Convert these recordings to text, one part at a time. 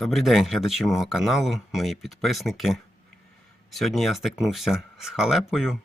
Добрий день, глядачі мого каналу, мої підписники. Сьогодні я стикнувся з халепою.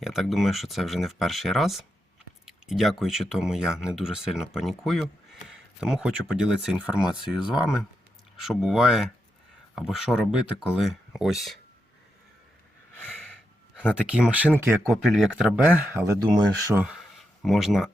Я так думаю, що це вже не в перший раз. І дякуючи тому, я не дуже сильно панікую. Тому хочу поділитися інформацією з вами, що буває, або що робити, коли ось на такій машинці, як Opel Vectra B, але думаю, що можна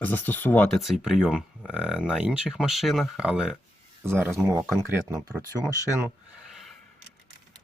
застосувати цей прийом е, на інших машинах, але зараз мова конкретно про цю машину.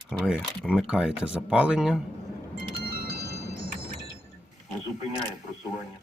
Ви вмикаєте запалення, зупиняє просування.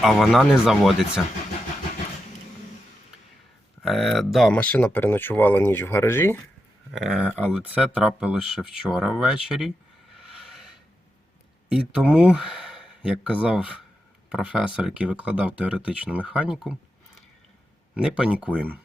а вона не заводиться. Е, да, машина переночувала ніч в гаражі, е, але це трапилося ще вчора ввечері. І тому, як казав професор, який викладав теоретичну механіку, не панікуємо.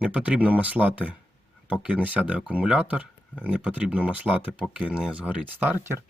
Не потрібно маслати, поки не сяде акумулятор, не потрібно маслати, поки не згорить стартер.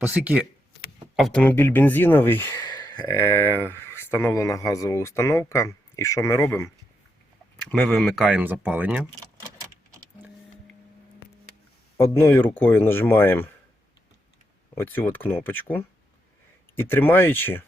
Оскільки автомобіль бензиновий, е, встановлена газова установка. І що ми робимо? Ми вимикаємо запалення. Одною рукою нажимаємо оцю от кнопочку. І тримаючи,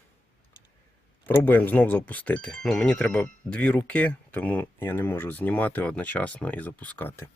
пробуємо знов запустити. Ну, мені треба дві руки, тому я не можу знімати одночасно і запускати.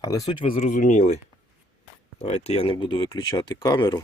Але суть ви зрозуміли. Давайте я не буду виключати камеру.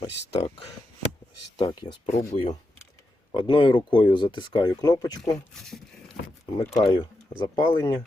Ось так. Ось так я спробую. Одною рукою затискаю кнопочку, вмикаю запалення.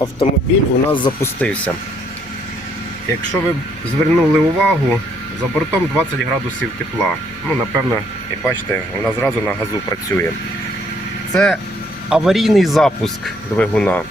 Автомобіль у нас запустився. Якщо ви звернули увагу, за бортом 20 градусів тепла. Ну, напевно, і бачите, вона зразу на газу працює. Це аварійний запуск двигуна.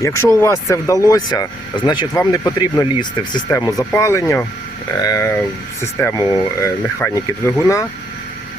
Якщо у вас це вдалося, значить вам не потрібно лізти в систему запалення, е, в систему е, механіки двигуна.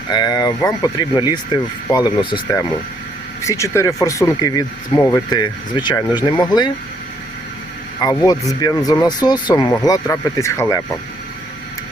Е, Вам потрібно лізти в паливну систему. Всі чотири форсунки відмовити, звичайно ж, не могли. А от з бензонасосом могла трапитись халепа.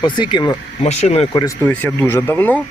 Оскільки машиною користуюся дуже давно,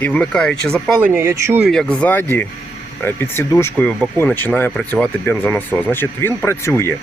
і вмикаючи запалення, я чую, як ззаді е, під сідушкою в боку починає працювати бензонасос. Значить, він працює.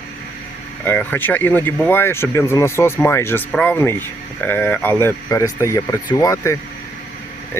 Е, Хоча іноді буває, що бензонасос майже справний, е, але перестає працювати.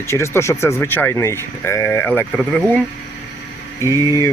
Через те, що це звичайний електродвигун. І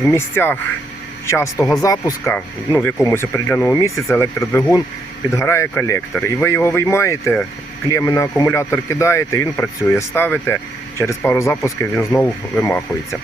в місцях частого запуска, ну в якомусь определеному місці, це електродвигун, підгорає колектор. І ви його виймаєте, клеми на акумулятор кидаєте, він працює, ставите. Через пару запусків він знову вимахується.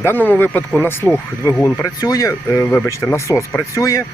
В даному випадку на слух двигун працює, е, вибачте, насос працює,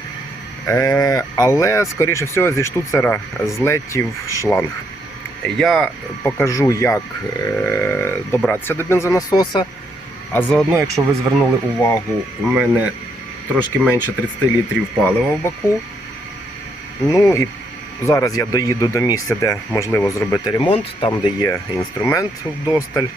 е, але, скоріше всього, зі штуцера злетів шланг. Я покажу, як е, добратися до бензонасоса. А заодно, якщо ви звернули увагу, у мене трошки менше 30 літрів палива в баку. Ну і зараз я доїду до місця, де можливо зробити ремонт, там де є інструмент вдосталь,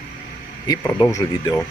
і продовжу відео.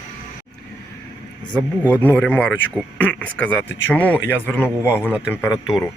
Забув одну ремарочку сказати, чому я звернув увагу на температуру.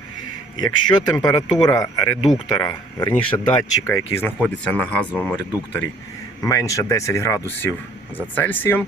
Якщо температура редуктора, верніше датчика, який знаходиться на газовому редукторі, менше 10 градусів за Цельсієм,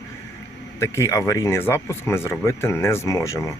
такий аварійний запуск ми зробити не зможемо.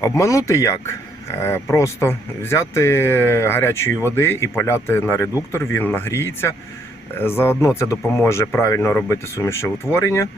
Обманути як? Е, Просто взяти гарячої води і поляти на редуктор, він нагріється. Е, Заодно це допоможе правильно робити сумішеутворення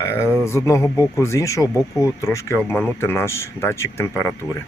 е, з одного боку, з іншого боку, трошки обманути наш датчик температури.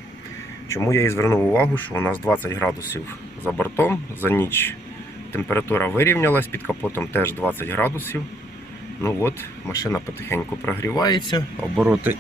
Чому я і звернув увагу, що у нас 20 градусів за бортом, за ніч температура вирівнялась, під капотом теж 20 градусів. Ну от, машина потихеньку прогрівається, обороти,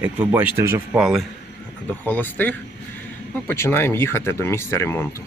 як ви бачите, вже впали до холостих. Ну, починаємо їхати до місця ремонту.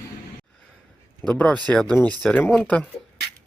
Добрався я до місця ремонту,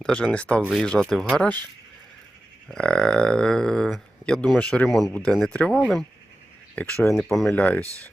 навіть не став заїжджати в гараж. Е, Я думаю, що ремонт буде нетривалим, якщо я не помиляюсь.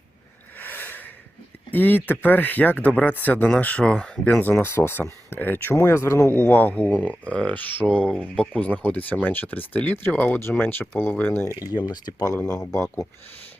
І тепер як добратися до нашого бензонасоса? Е, Чому я звернув увагу, е, що в баку знаходиться менше 30 літрів, а отже менше половини ємності паливного баку.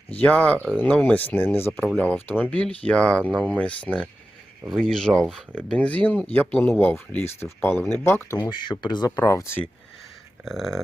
Я е, навмисне не заправляв автомобіль, я навмисне виїжджав бензин. Я планував лізти в паливний бак, тому що при заправці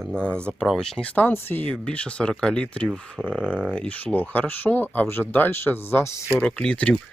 на заправочній станції більше 40 літрів е, йшло хорошо, а вже далі за 40 літрів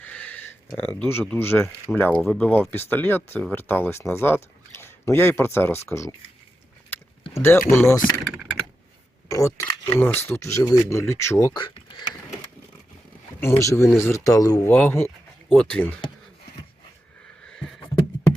е, дуже-дуже мляво. Вибивав пістолет, верталось назад. Ну я і про це розкажу. Де у нас? От у нас тут вже видно лючок. Може ви не звертали увагу. От він.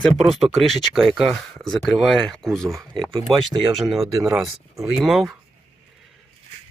Це просто кришечка, яка закриває кузов. Як ви бачите, я вже не один раз виймав.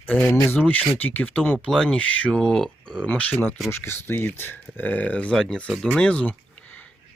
Е, Незручно тільки в тому плані, що е, машина трошки стоїть е, задниця донизу,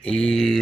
і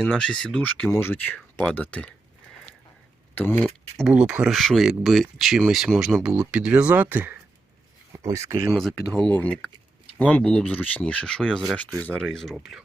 наші сідушки можуть падати. Тому було б хорошо, якби чимось можна було підв'язати. Ось, скажімо, за підголовник. Вам було б зручніше, що я зрештою зараз і зроблю.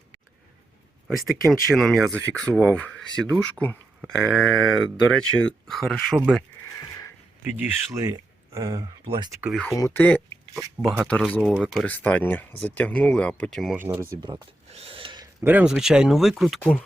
Ось таким чином я зафіксував сідушку. Е, до речі, хорошо би підійшли е, пластикові хомути багаторазового використання. Затягнули, а потім можна розібрати. Беремо звичайну викрутку.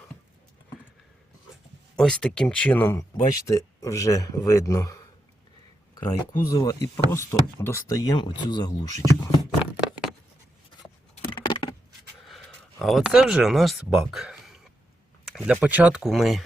Ось таким чином, бачите, вже видно край кузова і просто достаємо оцю заглушечку. А оце вже у нас бак. Для початку ми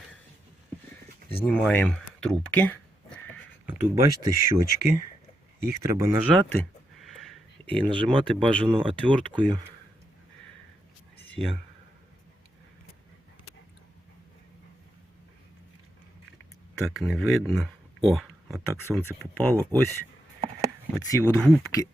знімаємо трубки. А Тут бачите щочки. Їх треба нажати і нажимати бажано отверткою. Так не видно. О, отак сонце попало. Ось оці от губки.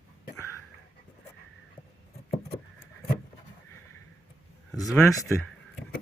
Звести,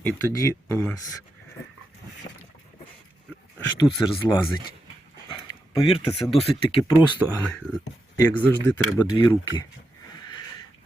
і тоді у нас штуцер злазить. Повірте, це досить таки просто, але як завжди треба дві руки.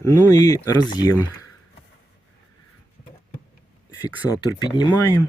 Ну і роз'єм. Фіксатор піднімаємо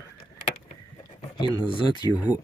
і назад його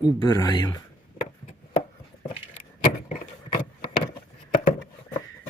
убираємо.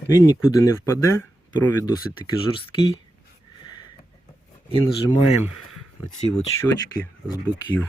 Він нікуди не впаде, провід досить таки жорсткий. І нажимаємо оці от щочки з боків.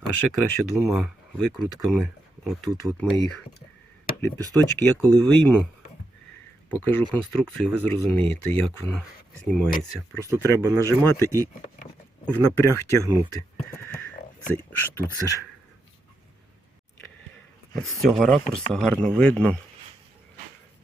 А ще краще двома викрутками. Отут от моїх ліпісточки. Я коли вийму, покажу конструкцію, ви зрозумієте, як воно знімається. Просто треба нажимати і в напряг тягнути цей штуцер. От з цього ракурсу гарно видно.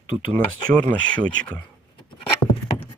Тут у нас чорна щочка.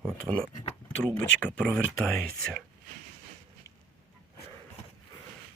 От вона, трубочка провертається.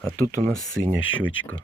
А тут у нас синя щочка.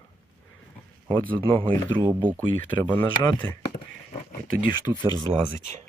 От з одного і з другого боку їх треба нажати, і тоді штуцер злазить.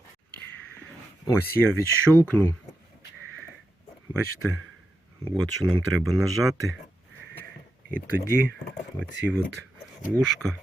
Ось я відщолкнув. Бачите, от що нам треба нажати. І тоді оці от вушка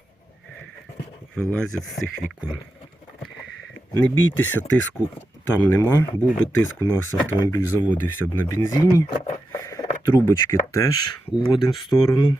вилазять з цих вікон. Не бійтеся, тиску там нема. Був би тиск, у нас автомобіль заводився б на бензині. Трубочки теж уводимо в сторону.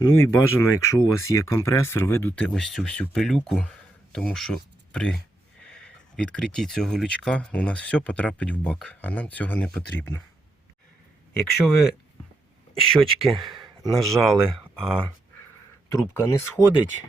Ну і бажано, якщо у вас є компресор, видути ось цю всю пилюку, тому що при відкритті цього лючка у нас все потрапить в бак, а нам цього не потрібно. Якщо ви щочки нажали, а трубка не сходить,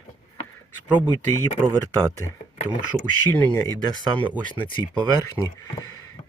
спробуйте її провертати, тому що ущільнення йде саме ось на цій поверхні.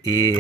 І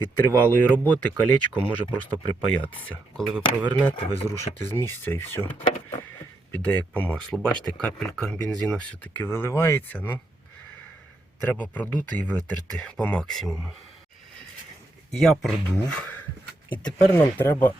від тривалої роботи колечко може просто припаятися. Коли ви провернете, ви зрушите з місця і все піде як по маслу. Бачите, капелька бензину все-таки виливається, ну треба продути і витерти по максимуму. Я продув. І тепер нам треба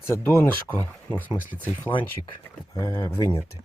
це донишко, ну в смислі цей фланчик, е, виняти.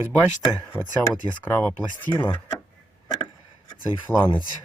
Ось бачите, оця от яскрава пластина, цей фланець,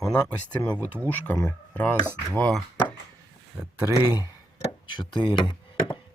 вона ось цими от вушками. Раз, два, три, чотири,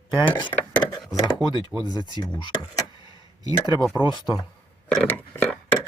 п'ять. Заходить от за ці вушка. І треба просто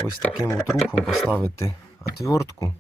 ось таким от рухом поставити отвертку.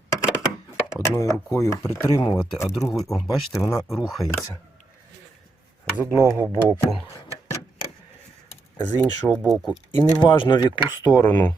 Одною рукою притримувати, а другою, о, бачите, вона рухається. З одного боку з іншого боку. І не важно в яку сторону.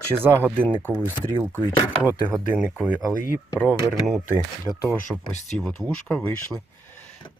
Чи за годинниковою стрілкою, чи проти годинникової, але її провернути для того, щоб ось ці от вушка вийшли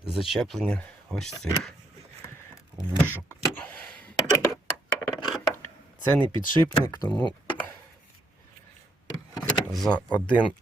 з зачеплення ось цих вушок. Це не підшипник, тому за один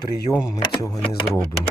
прийом ми цього не зробимо.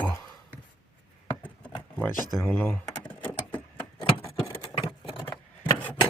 О. Бачите, воно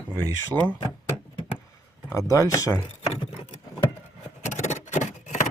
вийшло. А далі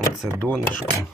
оце донышко.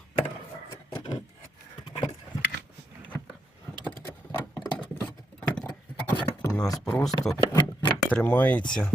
У нас просто тримається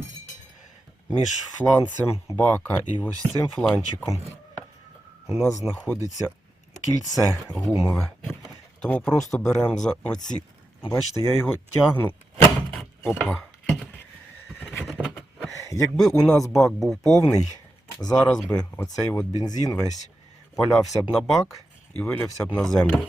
між фланцем бака і ось цим фланчиком у нас знаходиться кільце гумове. Тому просто беремо за оці. Бачите, я його тягну. Опа. Якби у нас бак був повний, зараз би оцей от бензин весь полявся б на бак і вилявся б на землю.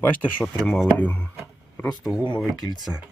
Бачите, що тримало його? Просто гумове кільце,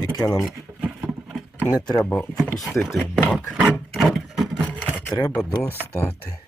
яке нам не треба впустити в бак, а треба достати.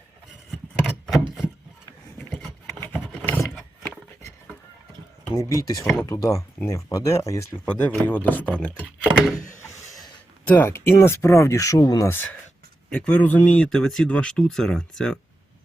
Не бійтесь, воно туди не впаде, а якщо впаде, ви його достанете. Так, і насправді, що у нас? Як ви розумієте, оці два штуцера це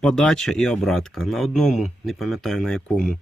подача і обратка. На одному, не пам'ятаю на якому,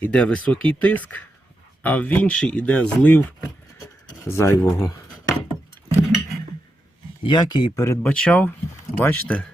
йде високий тиск, а в інший йде злив зайвого. Як я і передбачав, бачите,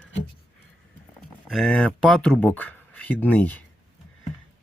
е, патрубок вхідний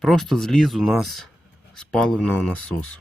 просто зліз у нас з паливного насосу.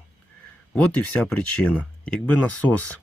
От і вся причина. Якби насос,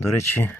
до речі,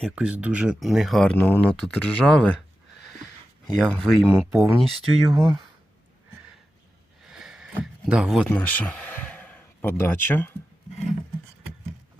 якось дуже негарно воно тут ржаве, я вийму повністю його. Да, от наша подача.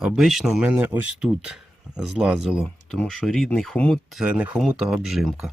Обично в мене ось тут злазило, тому що рідний хомут це не хомут, а обжимка.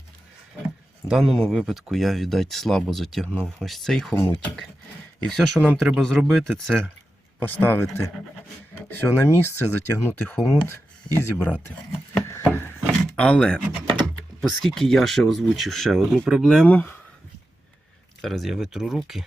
В даному випадку я, віддать, слабо затягнув ось цей хомутик. І все, що нам треба зробити, це поставити все на місце, затягнути хомут і зібрати. Але, оскільки я ще озвучив ще одну проблему, зараз я витру руки.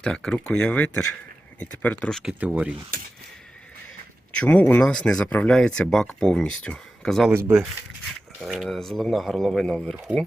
Так, руку я витер і тепер трошки теорії. Чому у нас не заправляється бак повністю? Казалось би, заливна горловина вверху,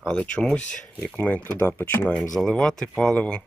але чомусь, як ми туди починаємо заливати паливо,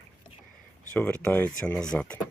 все вертається назад.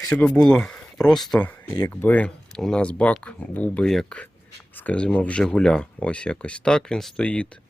Все би було просто, якби у нас бак був би як, скажімо, в Жигуля. Ось якось так він стоїть.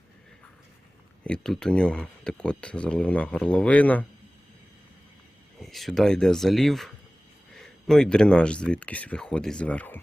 І тут у нього так от заливна горловина. І сюди йде залів. Ну і дренаж звідкись виходить зверху.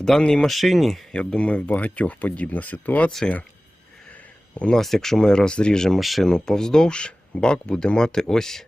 В даній машині, я думаю, в багатьох подібна ситуація. У нас, якщо ми розріжемо машину повздовж, бак буде мати ось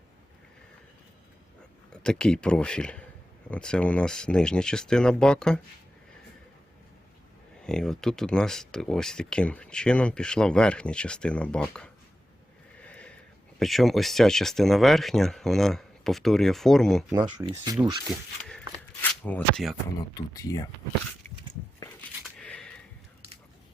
такий профіль. Оце у нас нижня частина бака. І отут у нас ось таким чином пішла верхня частина бака. Причому ось ця частина верхня, вона повторює форму нашої сідушки. От як воно тут є.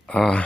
А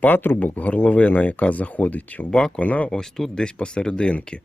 патрубок, горловина, яка заходить в бак, вона ось тут десь посерединки.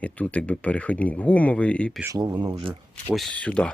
І тут якби переходник гумовий, і пішло воно вже ось сюди.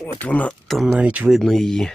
От вона, там навіть видно її.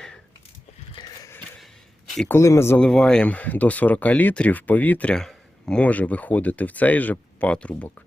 І коли ми заливаємо до 40 літрів, повітря може виходити в цей же патрубок.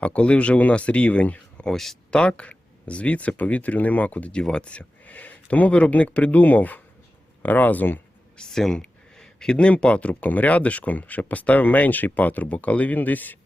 А коли вже у нас рівень ось так, звідси повітрю нема куди діватися. Тому виробник придумав разом з цим вхідним патрубком, рядишком, ще поставив менший патрубок, але він десь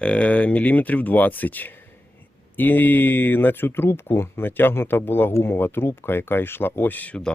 е, міліметрів 20. І на цю трубку натягнута була гумова трубка, яка йшла ось сюди.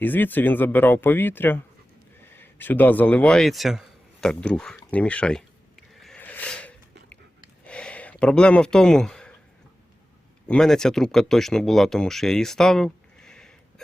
І звідси він забирав повітря, сюди заливається. Так, друг, не мішай. Проблема в тому, у мене ця трубка точно була, тому що я її ставив.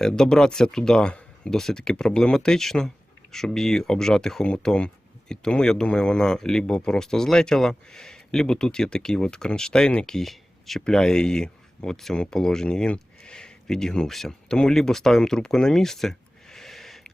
Е, Добратися туди досить таки проблематично. щоб її обжати хомутом. І тому я думаю, вона либо просто злетіла, либо тут є такий от кронштейн, який чіпляє її в цьому положенні. Він відігнувся. Тому либо ставимо трубку на місце,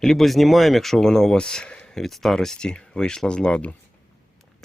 либо знімаємо, якщо вона у вас від старості вийшла з ладу,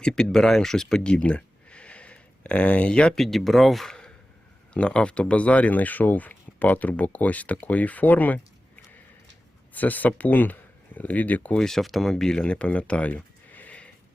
і підбираємо щось подібне. Е, я підібрав на автобазарі, знайшов патрубок ось такої форми. Це сапун від якогось автомобіля, не пам'ятаю.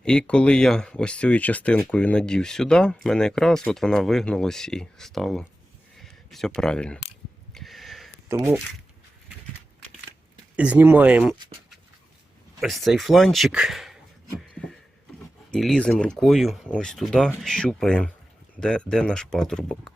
І коли я ось цією частинкою надів сюди, в мене якраз от вона вигнулась і стало все правильно. Тому знімаємо ось цей фланчик і ліземо рукою ось туди, щупаємо, де, де наш патрубок.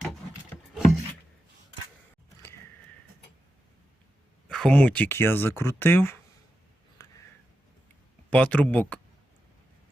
Хомутик я закрутив. Патрубок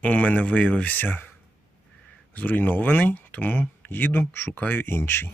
у мене виявився зруйнований, тому їду, шукаю інший.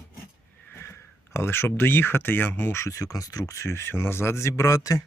Але щоб доїхати, я мушу цю конструкцію всю назад зібрати.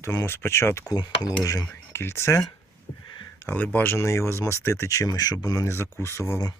Тому спочатку ложимо кільце, але бажано його змастити чимось, щоб воно не закусувало.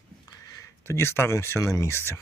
Тоді ставимо все на місце.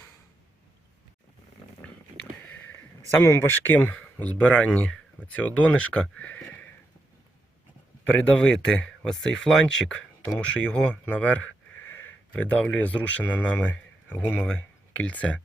Самим важким у збиранні цього донишка придавити ось цей фланчик, тому що його наверх видавлює зрушене нами гумове кільце.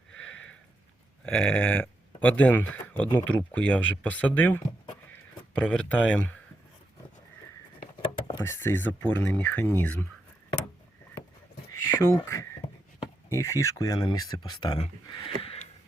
Е, один, одну трубку я вже посадив. Провертаємо ось цей запорний механізм. Щелк і фішку я на місце поставив.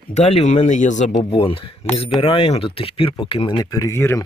Далі в мене є забобон. Не збираємо до тих пір, поки ми не перевіримо,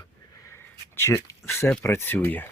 чи все працює.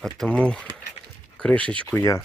А тому кришечку я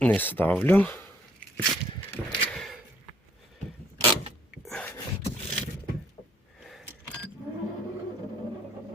не ставлю.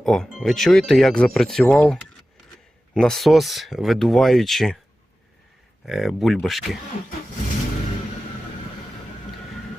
О, ви чуєте, як запрацював насос, видуваючи бульбашки.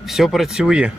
Все працює.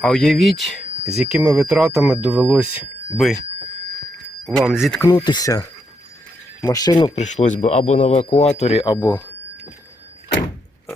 А уявіть, з якими витратами довелось би вам зіткнутися. Машину прийшлось би або на евакуаторі, або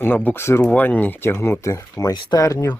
на буксируванні тягнути в майстерню.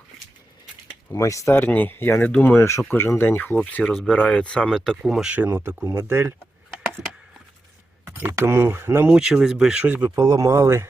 В майстерні я не думаю, що кожен день хлопці розбирають саме таку машину, таку модель. І тому намучились би, щось би поламали.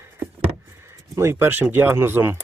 Ну і першим діагнозом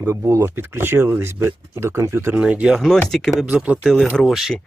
би було, підключились би до комп'ютерної діагностики, ви б заплатили гроші.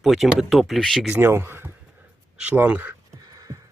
Потім би топлівщик зняв шланг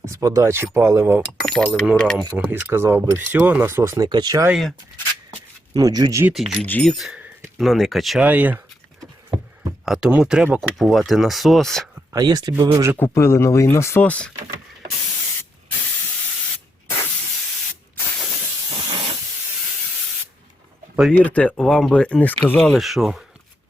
з подачі палива паливну рампу і сказав би, все, насос не качає. Ну, джуджіт і джуджіт, але не качає. А тому треба купувати насос. А якщо б ви вже купили новий насос, повірте, вам би не сказали, що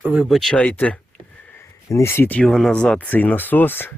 вибачайте, несіть його назад, цей насос.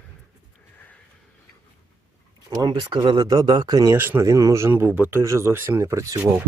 Вам би сказали, да-да, звісно, він нужен був, бо той вже зовсім не працював.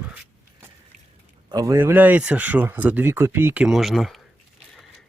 А виявляється, що за 2 копійки можна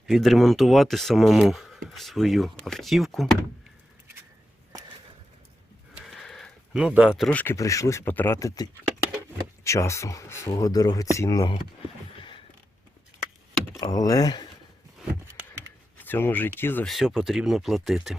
відремонтувати самому свою автівку. Ну да, трошки прийшлось потратити часу свого дорогоцінного. Але в цьому житті за все потрібно платити.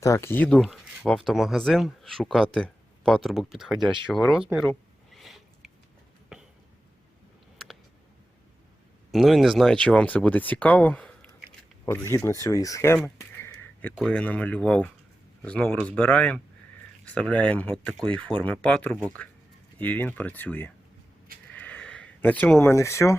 Так, їду в автомагазин шукати патрубок підходящого розміру. Ну і не знаю, чи вам це буде цікаво. От згідно цієї схеми, яку я намалював, знову розбираємо, вставляємо от такої форми патрубок і він працює. На цьому в мене все.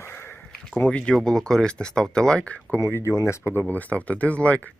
Кому відео було корисне, ставте лайк. Кому відео не сподобалось, ставте дизлайк.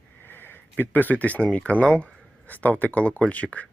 Підписуйтесь на мій канал, ставте колокольчик,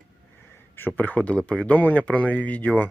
щоб приходили повідомлення про нові відео.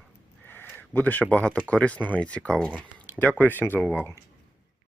Буде ще багато корисного і цікавого. Дякую всім за увагу.